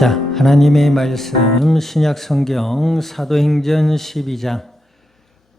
자, 하나님의 말씀 신약 성경 사도행전 12장.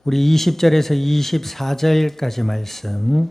우리 20절에서 24절까지 말씀.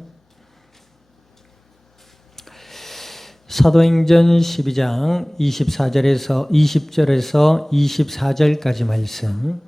사도행전 12장 24절에서 20절에서 24절까지 말씀.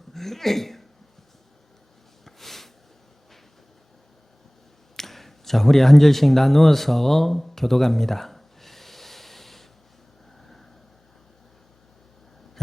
자, 우리 한 절씩 나누어서 교도갑니다. 자,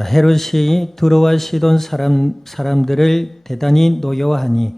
헤롯이 두로와 시돈 사람, 사람들을 대단히 노여워하니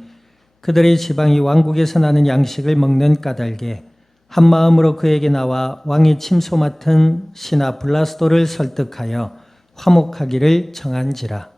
그들의 지방이 왕국에서 나는 양식을 먹는 까닭에 한 마음으로 그에게 나와 왕의 침소 맡은 신하 블라스도를 설득하여 화목하기를 정한지라.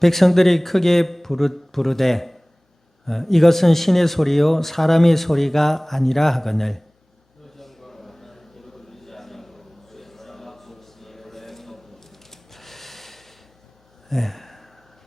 백성들이 크게 부르, 부르되 어, 이것은 신의 소리요 사람의 소리가 아니라 하거늘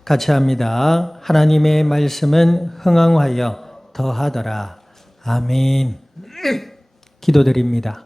같이 합니다. 하나님의 말씀은 흥황하여 더하더라. 아멘. 기도드립니다.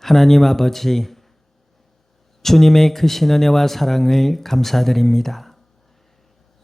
하나님 아버지, 주님의 크신 은혜와 사랑을 감사드립니다.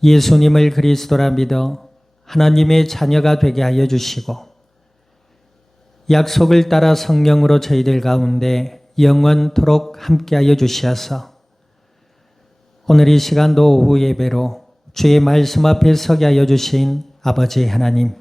예수님을 그리스도라 믿어 하나님의 자녀가 되게 하여 주시고, 약속을 따라 성령으로 저희들 가운데 영원토록 함께하여 주시어서 오늘 이 시간도 오후 예배로 주의 말씀 앞에 서게 하여 주신 아버지 하나님,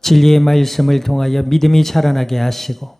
진리의 말씀을 통하여 믿음이 자라나게 하시고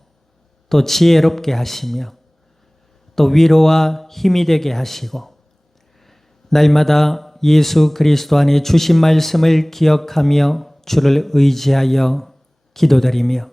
또 지혜롭게 하시며 또 위로와 힘이 되게 하시고 날마다 예수 그리스도 안에 주신 말씀을 기억하며 주를 의지하여 기도드리며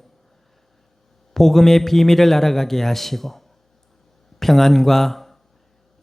복음의 비밀을 알아가게 하시고 평안과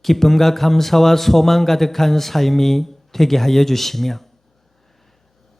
기쁨과 감사와 소망 가득한 삶이 되게 하여 주시며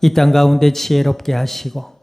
이 땅 가운데 지혜롭게 하시고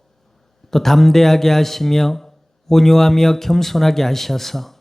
또 담대하게 하시며 온유하며 겸손하게 하셔서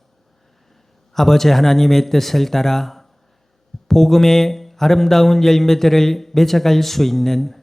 아버지 하나님의 뜻을 따라 복음의 아름다운 열매들을 맺어갈 수 있는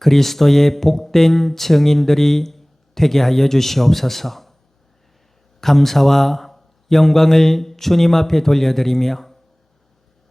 그리스도의 복된 증인들이 되게 하여 주시옵소서. 감사와 영광을 주님 앞에 돌려드리며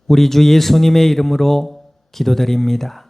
우리 주 예수님의 이름으로 기도드립니다.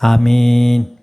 아멘.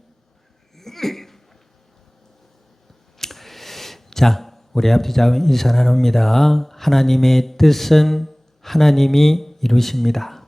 자, 우리 앞뒤자 인사 나눕니다. 하나님의 뜻은 하나님이 이루십니다.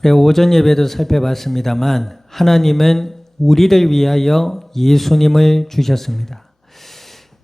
우리 오전 예배도 살펴봤습니다만 하나님은 우리를 위하여 예수님을 주셨습니다.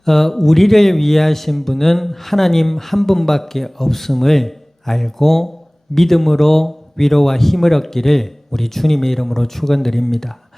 어, 우리를 위하신 분은 하나님 한 분밖에 없음을 알고 믿음으로 위로와 힘을 얻기를 우리 주님의 이름으로 축원드립니다.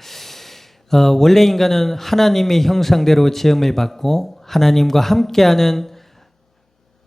어, 원래 인간은 하나님의 형상대로 지음을 받고 하나님과 함께하는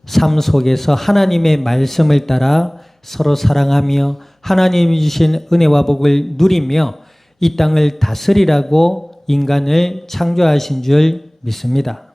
삶 속에서 하나님의 말씀을 따라 서로 사랑하며 하나님이 주신 은혜와 복을 누리며 이 땅을 다스리라고 인간을 창조하신 줄 믿습니다.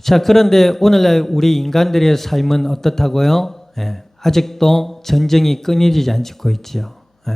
자, 그런데 오늘날 우리 인간들의 삶은 어떻다고요? 예, 아직도 전쟁이 끊이지 않고 있지요. 예,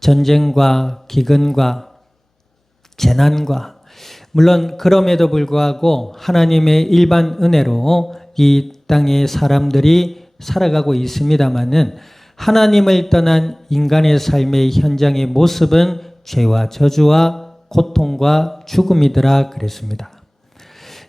전쟁과 기근과 재난과 물론 그럼에도 불구하고 하나님의 일반 은혜로 이 땅의 사람들이 살아가고 있습니다만은 하나님을 떠난 인간의 삶의 현장의 모습은 죄와 저주와 고통과 죽음이더라 그랬습니다.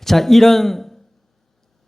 자, 이런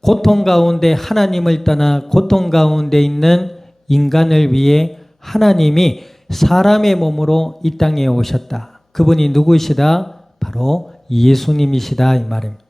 고통 가운데 하나님을 떠나 고통 가운데 있는 인간을 위해 하나님이 사람의 몸으로 이 땅에 오셨다. 그분이 누구시다? 바로 예수님이시다 이 말입니다.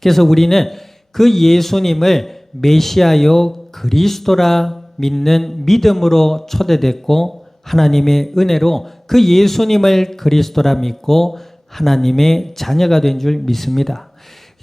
그래서 우리는 그 예수님을 메시아요 그리스도라 믿는 믿음으로 초대됐고 하나님의 은혜로 그 예수님을 그리스도라 믿고 하나님의 자녀가 된 줄 믿습니다.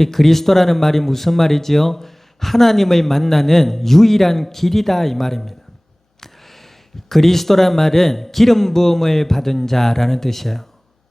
그리스도라는 말이 무슨 말이지요? 하나님을 만나는 유일한 길이다 이 말입니다. 그리스도란 말은 기름 부음을 받은 자라는 뜻이에요.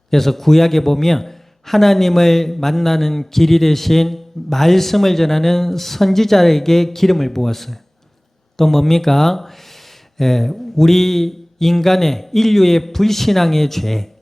그래서 구약에 보면 하나님을 만나는 길이 대신 말씀을 전하는 선지자에게 기름을 부었어요. 또 뭡니까? 우리 인간의 인류의 불신앙의 죄,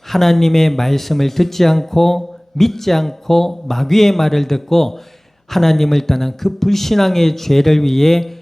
하나님의 말씀을 듣지 않고 믿지 않고 마귀의 말을 듣고 하나님을 떠난 그 불신앙의 죄를 위해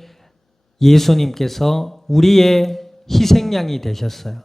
예수님께서 우리의 희생양이 되셨어요.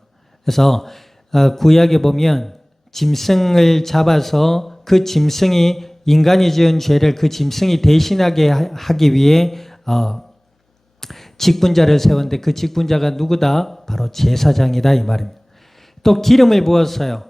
그래서 어, 구약에 보면 짐승을 잡아서 그 짐승이 인간이 지은 죄를 그 짐승이 대신하게 하- 하기 위해 어, 직분자를 세웠는데 그 직분자가 누구다? 바로 제사장이다 이 말입니다. 또 기름을 부었어요.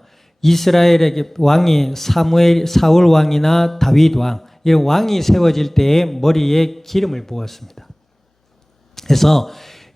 이스라엘에게 왕이 사무엘 사울 왕이나 다윗 왕, 이 왕이 세워질 때에 머리에 기름을 부었습니다. 그래서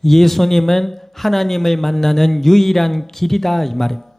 예수님은 하나님을 만나는 유일한 길이다 이 말입니다.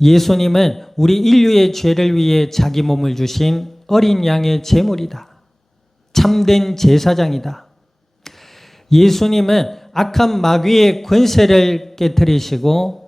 예수님은 우리 인류의 죄를 위해 자기 몸을 주신 어린 양의 제물이다. 참된 제사장이다. 예수님은 악한 마귀의 권세를 깨뜨리시고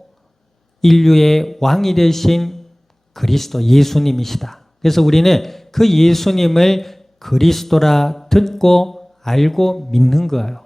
인류의 왕이 되신 그리스도 예수님이시다. 그래서 우리는 그 예수님을 그리스도라 듣고 알고 믿는 거예요.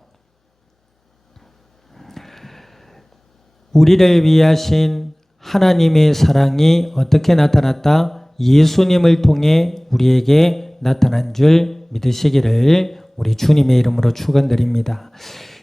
우리를 위하신 하나님의 사랑이 어떻게 나타났다? 예수님을 통해 우리에게 나타난 줄 믿으시기를 우리 주님의 이름으로 축원드립니다.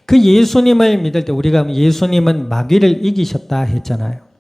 그 예수님을 믿을 때 우리가 예수님은 마귀를 이기셨다 했잖아요.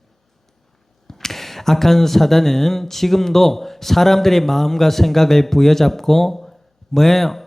악한 사단은 지금도 사람들의 마음과 생각을 부여잡고 뭐예요?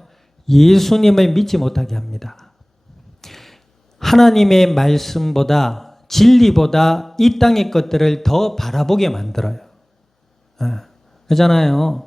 예수님을 믿지 못하게 합니다. 하나님의 말씀보다 진리보다 이 땅의 것들을 더 바라보게 만들어요. 예, 그잖아요.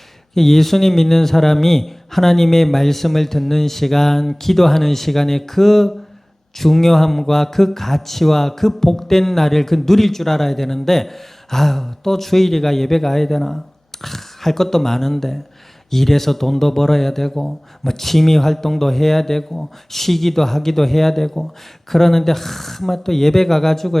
예수님 믿는 사람이 하나님의 말씀을 듣는 시간, 기도하는 시간에 그 중요함과 그 가치와 그 복된 날을 그 누릴 줄 알아야 되는데, 아유, 또 주일이가 예배 가야 되나? 아, 할 것도 많은데, 일해서 돈도 벌어야 되고, 뭐 취미 활동도 해야 되고, 쉬기도 하기도 해야 되고, 그러는데, 하마 또 예배 가가지고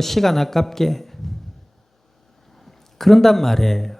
시간 아깝게. 그런단 말이에요.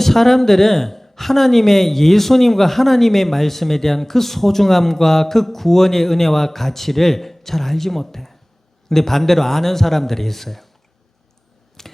사람들은 하나님의 예수님과 하나님의 말씀에 대한 그 소중함과 그 구원의 은혜와 가치를 잘 알지 못해. 근데 반대로 아는 사람들이 있어요.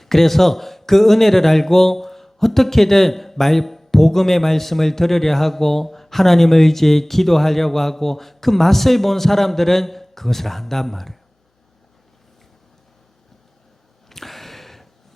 그래서 그 은혜를 알고 어떻게든 말, 복음의 말씀을 들으려 하고 하나님을 의지해 기도하려고 하고 그 맛을 본 사람들은 그것을 한단 말이에요.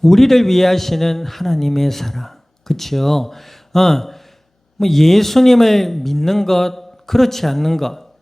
우리를 위하시는 하나님의 사랑. 그렇죠? 어, 뭐 예수님을 믿는 것, 그렇지 않는 것.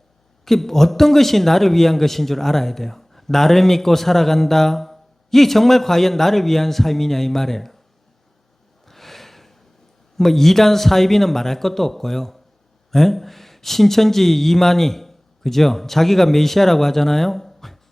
그 어떤 것이 나를 위한 것인 줄 알아야 돼요. 나를 믿고 살아간다. 이게 정말 과연 나를 위한 삶이냐 이 말이에요. 뭐 이단 사이비는 말할 것도 없고요. 예? 신천지 이만희 그죠? 자기가 메시아라고 하잖아요.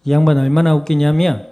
이 양반 얼마나 웃기냐면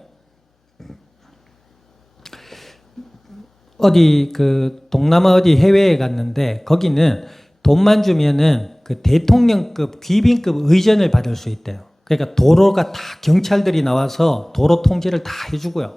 어디 그 동남아 어디 해외에 갔는데 거기는 돈만 주면은 그 대통령급 귀빈급 의전을 받을 수 있대요. 그러니까 도로가 다 경찰들이 나와서 도로 통제를 다 해주고요.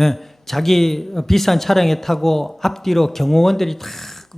예, 자기 비싼 차량에 타고 앞뒤로 경호원들이 다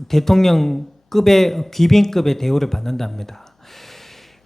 대통령급의 귀빈급의 대우를 받는답니다.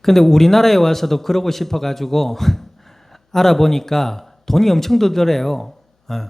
근데 우리나라에 와서도 그러고 싶어가지고 알아보니까 돈이 엄청 들더래요. 예.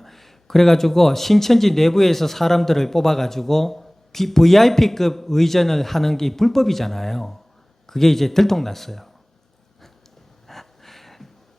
그래가지고 신천지 내부에서 사람들을 뽑아가지고 VIP급 의전을 하는 게 불법이잖아요. 그게 이제 들통났어요.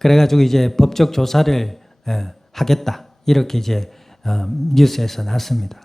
그래가지고 이제 법적 조사를 예, 하겠다. 이렇게 이제 어, 뉴스에서 났습니다.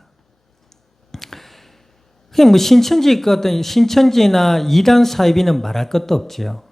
그게 뭐 신천지 거든 신천지나 이단 사이비는 말할 것도 없지요.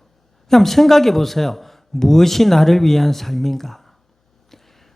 그냥 생각해 보세요. 무엇이 나를 위한 삶인가?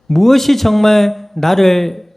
무엇이 정말 나를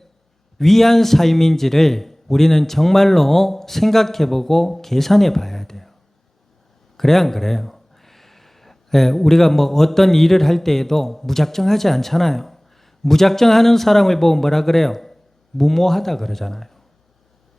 위한 삶인지를 우리는 정말로 생각해 보고 계산해 봐야 돼요. 그래 안 그래요? 예, 우리가 뭐 어떤 일을 할 때에도 무작정 하지 않잖아요. 무작정 하는 사람을 보고 뭐라 그래요? 무모하다 그러잖아요.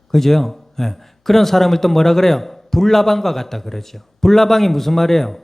그죠? 예, 그런 사람을 또 뭐라 그래요? 불나방과 같다 그러죠. 불나방이 무슨 말이에요?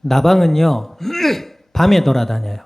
나방은요, 밤에 돌아다녀요.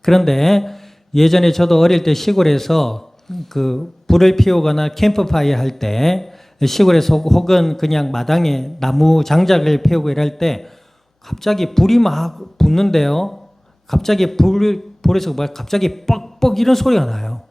그런데 예전에 저도 어릴 때 시골에서 그 불을 피우거나 캠프파이어 할 때 시골에서 혹은 그냥 마당에 나무 장작을 피우고 이럴 때 갑자기 불이 막 붙는데요. 갑자기 불 불에서 뭐 갑자기 뻑뻑 이런 소리가 나요.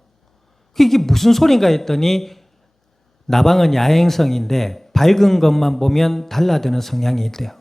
이게 무슨 소린가 했더니 나방은 야행성인데 밝은 것만 보면 달라드는 성향이 있대요.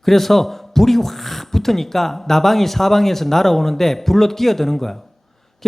그래서 불이 확 붙으니까 나방이 사방에서 날아오는데 불로 뛰어드는 거예요.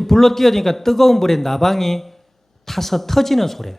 불로 뛰어드니까 뜨거운 불에 나방이 타서 터지는 소리예요.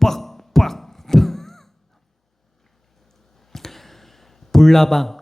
뻑뻑. 불나방.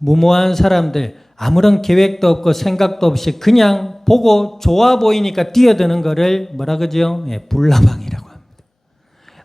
무모한 사람들 아무런 계획도 없고 생각도 없이 그냥 보고 좋아 보이니까 뛰어드는 거를 뭐라 그러죠? 예, 불나방이라고 합니다.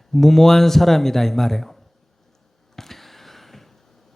무모한 사람이다 이 말이에요.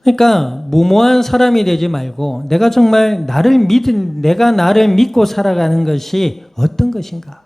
그러니까 무모한 사람이 되지 말고 내가 정말 나를 믿은 내가 나를 믿고 살아가는 것이 어떤 것인가?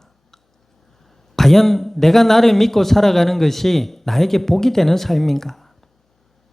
과연 내가 나를 믿고 살아가는 것이 나에게 복이 되는 삶인가?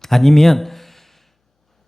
아니면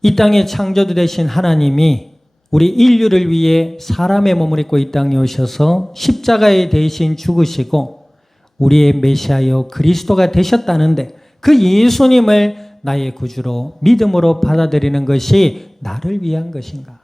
이 땅의 창조주 되신 하나님이 우리 인류를 위해 사람의 몸을 입고 이 땅에 오셔서 십자가에 대신 죽으시고 우리의 메시아여 그리스도가 되셨다는데 그 예수님을 나의 구주로 믿음으로 받아들이는 것이 나를 위한 것인가?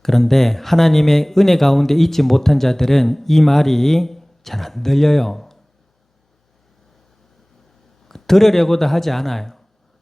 그런데 하나님의 은혜 가운데 있지 못한 자들은 이 말이 잘 안 들려요. 들으려고도 하지 않아요.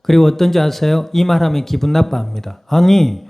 그리고 어떤지 아세요? 이 말하면 기분 나빠합니다. 아니,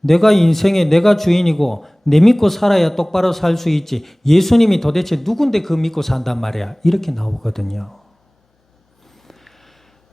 내가 인생에 내가 주인이고 내 믿고 살아야 똑바로 살 수 있지. 예수님이 도대체 누군데 그 믿고 산단 말이야. 이렇게 나오거든요.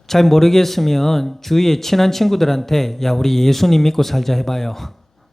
잘 모르겠으면 주위에 친한 친구들한테 야 우리 예수님 믿고 살자 해봐요.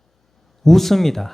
웃습니다.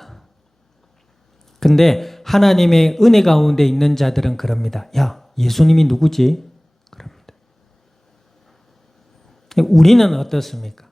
근데 하나님의 은혜 가운데 있는 자들은 그럽니다. 야 예수님이 누구지? 그럽니다. 우리는 어떻습니까?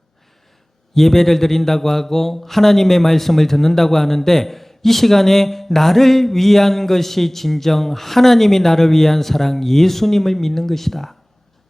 예배를 드린다고 하고 하나님의 말씀을 듣는다고 하는데 이 시간에 나를 위한 것이 진정 하나님이 나를 위한 사랑 예수님을 믿는 것이다.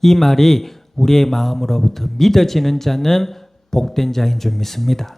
이 말이 우리의 마음으로부터 믿어지는 자는 복된 자인 줄 믿습니다.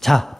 자,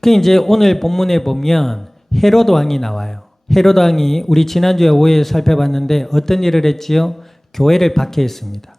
그 이제 오늘 본문에 보면 헤로드 왕이 나와요. 헤로드 왕이 우리 지난주에 오해 살펴봤는데 어떤 일을 했지요? 교회를 박해했습니다.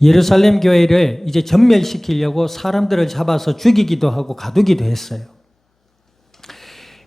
예루살렘 교회를 이제 전멸시키려고 사람들을 잡아서 죽이기도 하고 가두기도 했어요.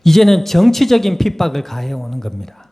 이제는 정치적인 핍박을 가해오는 겁니다.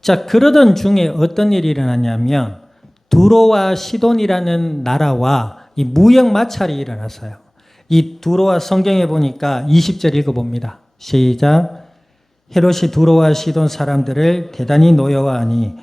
자, 그러던 중에 어떤 일이 일어났냐면, 두로와 시돈이라는 나라와 이 무역 마찰이 일어났어요. 이 두로와 성경에 보니까 20절 읽어봅니다. 시작. 헤롯이 두로와 시돈 사람들을 대단히 노여워하니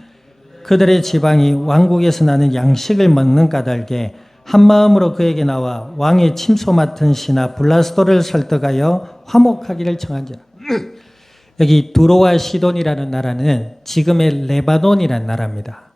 그들의 지방이 왕국에서 나는 양식을 먹는 까닭에 한 마음으로 그에게 나와 왕의 침소 맡은 신하 블라스도를 설득하여 화목하기를 청한지라. 여기 두로와 시돈이라는 나라는 지금의 레바논이라는 나라입니다.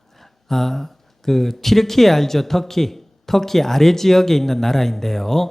아, 그 튀르키예 알죠? 터키. 터키 아래 지역에 있는 나라인데요.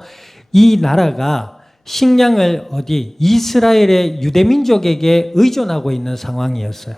이 나라가 식량을 어디 이스라엘의 유대민족에게 의존하고 있는 상황이었어요.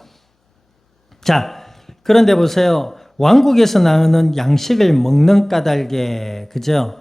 자, 그런데 보세요. 왕국에서 나오는 양식을 먹는 까닭에, 그죠?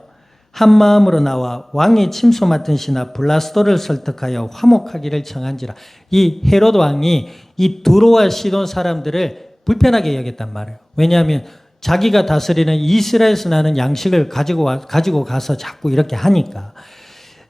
한 마음으로 나와 왕의 침소 맡은 신하 블라스도를 설득하여 화목하기를 청한지라. 이 헤롯 왕이 이 두로와 시돈 사람들을 불편하게 여겼단 말이에요. 왜냐하면 자기가 다스리는 이스라엘에서 나는 양식을 가지고 와, 가지고 가서 자꾸 이렇게 하니까.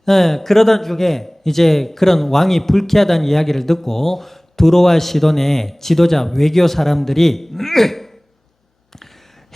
예, 그러던 중에 이제 그런 왕이 불쾌하다는 이야기를 듣고 두로와 시돈의 지도자 외교 사람들이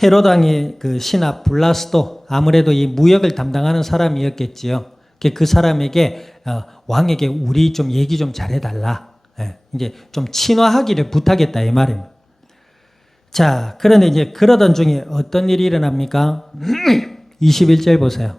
헤로당의 그 신하 블라스도 아무래도 이 무역을 담당하는 사람이었겠지요. 그 사람에게 어, 왕에게 우리 좀 얘기 좀 잘해달라. 예, 이제 좀 친화하기를 부탁했다 이 말입니다. 자, 그런데 이제 그러던 중에 어떤 일이 일어납니까? 21절 보세요.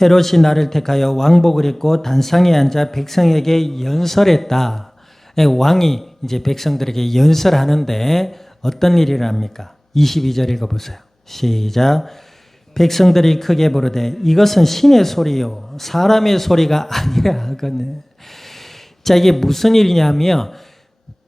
헤롯이 나를 택하여 왕복을 입고 단상에 앉아 백성에게 연설했다. 예, 왕이 이제 백성들에게 연설하는데 어떤 일이 일어납니까? 22절 읽어보세요. 시작. 백성들이 크게 부르되 이것은 신의 소리요. 사람의 소리가 아니라 하거늘. 자, 이게 무슨 일이냐면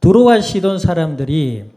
두로와 시돈 사람들이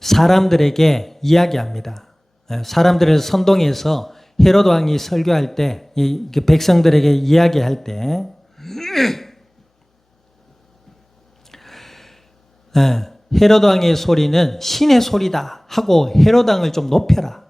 사람들에게 이야기합니다. 예, 사람들을 선동해서 헤로드 왕이 설교할 때, 이그 백성들에게 이야기할 때, 예, 헤로드 왕의 소리는 신의 소리다 하고 헤로드 왕을 좀 높여라.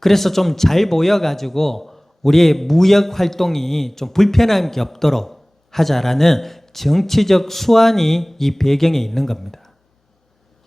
그래서 좀 잘 보여가지고 우리의 무역 활동이 좀 불편함이 없도록 하자라는 정치적 수완이 이 배경에 있는 겁니다.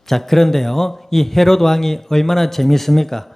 자, 그런데요, 이 헤롯 왕이 얼마나 재밌습니까?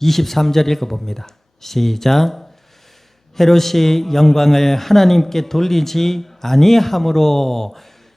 23절 읽어봅니다. 시작. 헤롯이 영광을 하나님께 돌리지 아니함으로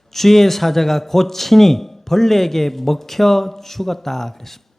주의 사자가 곧 친히 벌레에게 먹혀 죽었다 그랬습니다.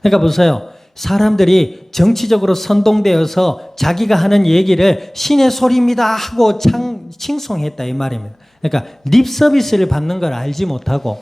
그러니까 보세요. 사람들이 정치적으로 선동되어서 자기가 하는 얘기를 신의 소리입니다 하고 창, 칭송했다 이 말입니다. 그러니까 립 서비스를 받는 걸 알지 못하고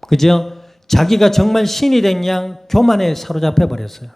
그죠? 자기가 정말 신이 된 양 교만에 사로잡혀 버렸어요.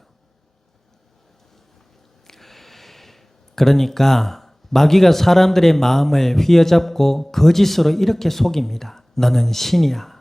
그러니까 마귀가 사람들의 마음을 휘어잡고 거짓으로 이렇게 속입니다. 너는 신이야.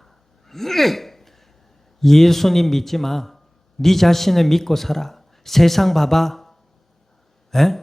예수님 믿지 마. 네 자신을 믿고 살아. 세상 봐봐. 에?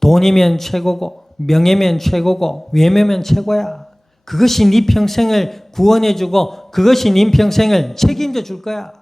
돈이면 최고고 명예면 최고고 외모면 최고야. 그것이 네 평생을 구원해 주고 그것이 네 평생을 책임져 줄 거야.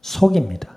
속입니다.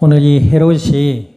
오늘 이 헤롯이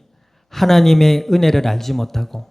하나님의 은혜를 알지 못하고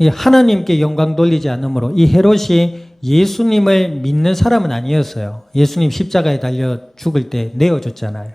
하나님께 영광 돌리지 않으므로 이 헤롯이 예수님을 믿는 사람은 아니었어요. 예수님 십자가에 달려 죽을 때 내어줬잖아요.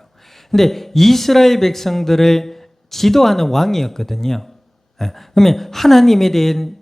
근데 이스라엘 백성들을 지도하는 왕이었거든요. 예. 그러면 하나님에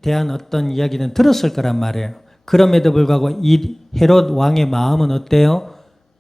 대한 어떤 이야기는 들었을 거란 말이에요. 그럼에도 불구하고 이 헤롯 왕의 마음은 어때요?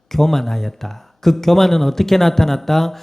교만하였다. 그 교만은 어떻게 나타났다?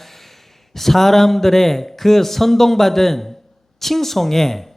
사람들의 그 선동받은 칭송에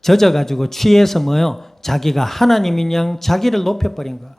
젖어가지고 취해서 뭐요? 자기가 하나님인 양 자기를 높여버린 거야.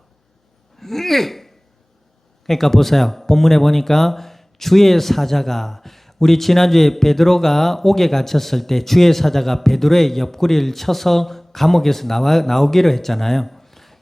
그러니까 보세요. 본문에 보니까 주의 사자가 우리 지난주에 베드로가 옥에 갇혔을 때 주의 사자가 베드로의 옆구리를 쳐서 감옥에서 나와, 나오기로 했잖아요.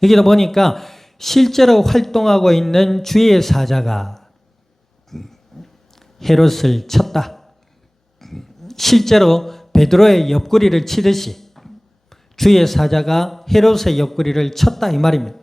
여기도 보니까 실제로 활동하고 있는 주의 사자가 헤롯을 쳤다. 실제로 베드로의 옆구리를 치듯이 주의 사자가 헤롯의 옆구리를 쳤다 이 말입니다.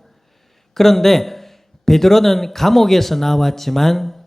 그런데 베드로는 감옥에서 나왔지만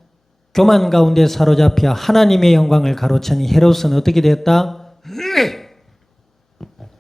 교만 가운데 사로잡혀 하나님의 영광을 가로채니 헤롯은 어떻게 되었다?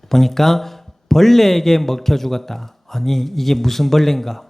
보니까 벌레에게 먹혀 죽었다. 아니 이게 무슨 벌레인가?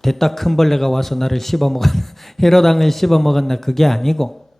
됐다 큰 벌레가 와서 나를 씹어먹었나 헤로당을 씹어먹었나 그게 아니고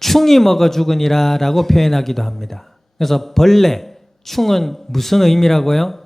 충이 먹어 죽으니라 라고 표현하기도 합니다. 그래서 벌레, 충은 무슨 의미라고요?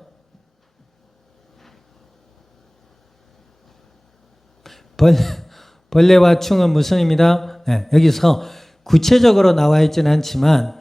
벌, 벌레와 충은 무슨 의미다? 네, 여기서 구체적으로 나와 있지는 않지만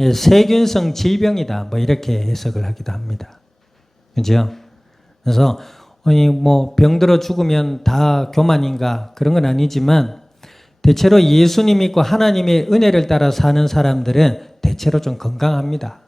예, 세균성 질병이다. 뭐 이렇게 해석을 하기도 합니다. 그죠? 그래서 아니 뭐 병들어 죽으면 다 교만인가 그런 건 아니지만 대체로 예수님 믿고 하나님의 은혜를 따라 사는 사람들은 대체로 좀 건강합니다.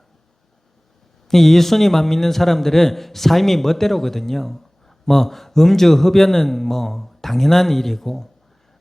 예수님 안 믿는 사람들은 삶이 멋대로거든요. 뭐 음주 흡연은 뭐 당연한 일이고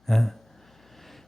예.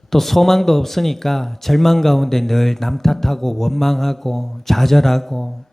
또 소망도 없으니까 절망 가운데 늘 남 탓하고 원망하고 좌절하고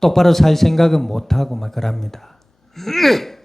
똑바로 살 생각은 못하고 막 그럽니다.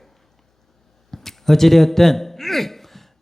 어찌되었든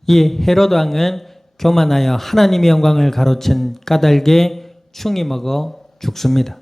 이 헤롯 왕은 교만하여 하나님의 영광을 가로챈 까닭에 충이 먹어 죽습니다.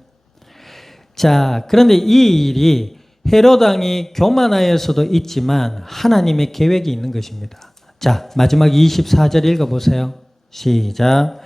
자, 그런데 이 일이 헤롯 왕이 교만하여서도 있지만 하나님의 계획이 있는 것입니다. 자, 마지막 24절 읽어 보세요. 시작.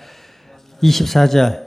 24절.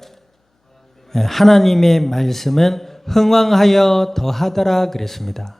하나님의 말씀은 흥왕하여 더하더라 그랬습니다.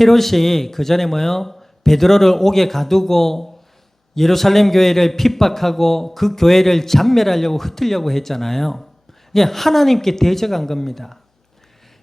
헤롯이 그 전에 뭐요? 베드로를 옥에 가두고 예루살렘 교회를 핍박하고 그 교회를 잔멸하려고 흩으려고 했잖아요. 하나님께 대적한 겁니다.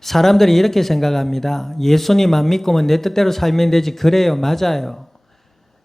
사람들이 이렇게 생각합니다. 예수님 안 믿고면 내 뜻대로 살면 되지. 그래요. 맞아요.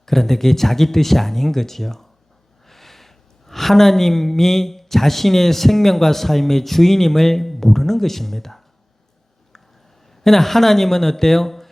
그런데 그게 자기 뜻이 아닌 거지요. 하나님이 자신의 생명과 삶의 주인임을 모르는 것입니다. 그러나 하나님은 어때요?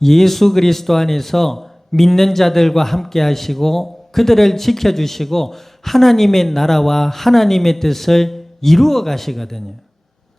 예수 그리스도 안에서 믿는 자들과 함께 하시고 그들을 지켜주시고 하나님의 나라와 하나님의 뜻을 이루어 가시거든요.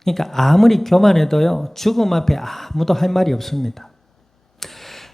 그러니까 아무리 교만해도요, 죽음 앞에 아무도 할 말이 없습니다.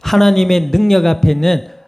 하나님의 능력 앞에는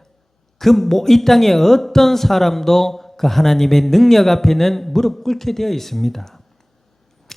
그 이 땅에 어떤 사람도 그 하나님의 능력 앞에는 무릎 꿇게 되어 있습니다.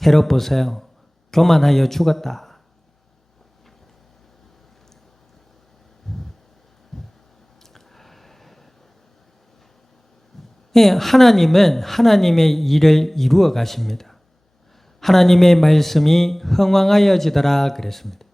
헤롯 보세요. 교만하여 죽었다. 예, 하나님은 하나님의 일을 이루어 가십니다. 하나님의 말씀이 흥왕하여지더라 그랬습니다.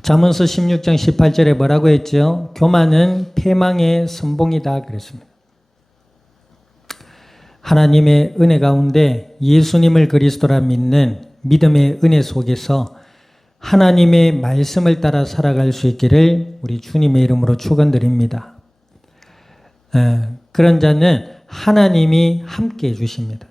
잠언서 16장 18절에 뭐라고 했죠? 교만은 패망의 선봉이다 그랬습니다. 하나님의 은혜 가운데 예수님을 그리스도라 믿는 믿음의 은혜 속에서 하나님의 말씀을 따라 살아갈 수 있기를 우리 주님의 이름으로 축원드립니다. 그런 자는 하나님이 함께 해 주십니다.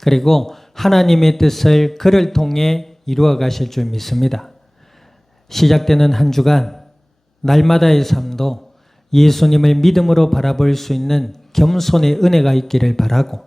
그리고 하나님의 뜻을 그를 통해 이루어 가실 줄 믿습니다. 시작되는 한 주간 날마다의 삶도 예수님을 믿음으로 바라볼 수 있는 겸손의 은혜가 있기를 바라고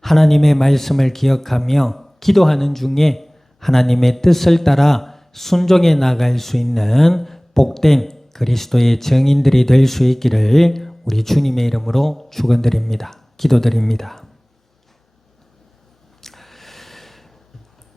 하나님의 말씀을 기억하며 기도하는 중에 하나님의 뜻을 따라 순종해 나갈 수 있는 복된 그리스도의 증인들이 될 수 있기를 우리 주님의 이름으로 축원드립니다. 기도드립니다.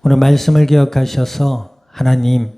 오늘 말씀을 기억하셔서 하나님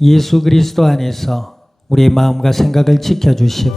예수 그리스도 안에서 우리의 마음과 생각을 지켜 주시고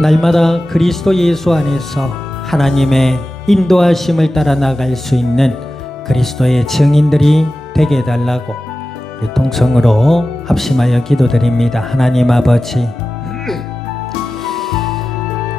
날마다 그리스도 예수 안에서 하나님의 인도하심을 따라 나갈 수 있는 그리스도의 증인들이 되게 해달라고 우리 동성으로 합심하여 기도드립니다. 하나님 아버지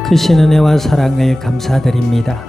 크신 은혜와 사랑을 감사드립니다.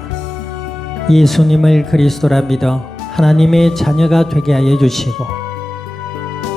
예수님을 그리스도라 믿어 하나님의 자녀가 되게 하여 주시고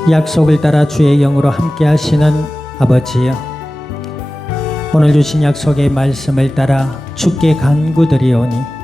약속을 따라 주의 영으로 함께 하시는 아버지여 오늘 주신 약속의 말씀을 따라 주께 간구드리오니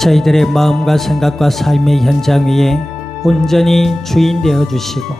저희들의 마음과 생각과 삶의 현장 위에 온전히 주인 되어 주시고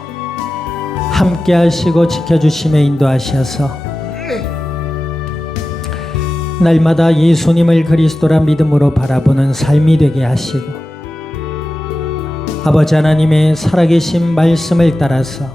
함께 하시고 지켜 주심에 인도하셔서 날마다 예수님을 그리스도라 믿음으로 바라보는 삶이 되게 하시고 아버지 하나님의 살아계신 말씀을 따라서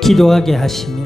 기도하게 하시며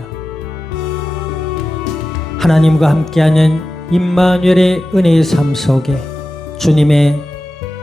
하나님과 함께하는 임마누엘의 은혜의 삶 속에 주님의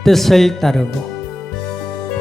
뜻을 따르고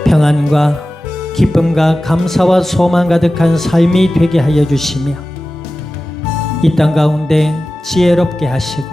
평안과 기쁨과 감사와 소망 가득한 삶이 되게 하여 주시며 이 땅 가운데 지혜롭게 하시고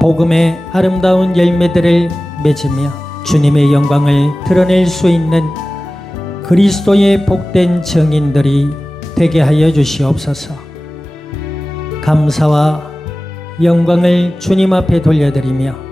복음의 아름다운 열매들을 맺으며 주님의 영광을 드러낼 수 있는 그리스도의 복된 증인들이 되게 하여 주시옵소서. 감사와 영광을 주님 앞에 돌려드리며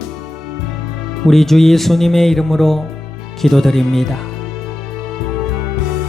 우리 주 예수님의 이름으로 기도드립니다.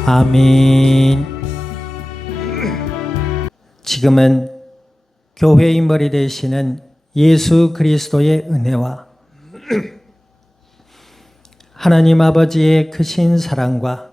아멘. 지금은 교회의 머리 되시는 예수 그리스도의 은혜와 하나님 아버지의 크신 사랑과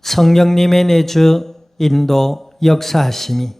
성령님의 내주 인도 역사하심이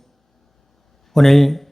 오늘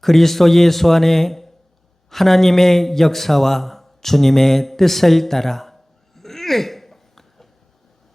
그리스도 예수 안에 하나님의 역사와 주님의 뜻을 따라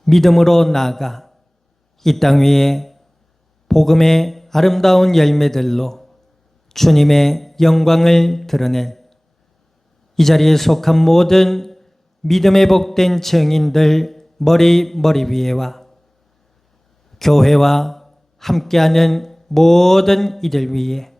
믿음으로 나아가 이 땅 위에 복음의 아름다운 열매들로 주님의 영광을 드러낼 이 자리에 속한 모든 믿음에 복된 증인들 머리 머리 위에와 교회와 함께하는 모든 이들 위에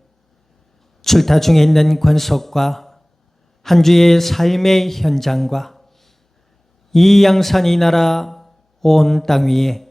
출타 중에 있는 권속과 한 주의 삶의 현장과 이 양산 이 나라 온 땅 위에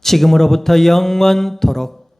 지금으로부터 영원토록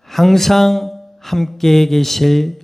항상 함께 계실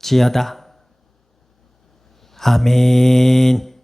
지어다. 아멘.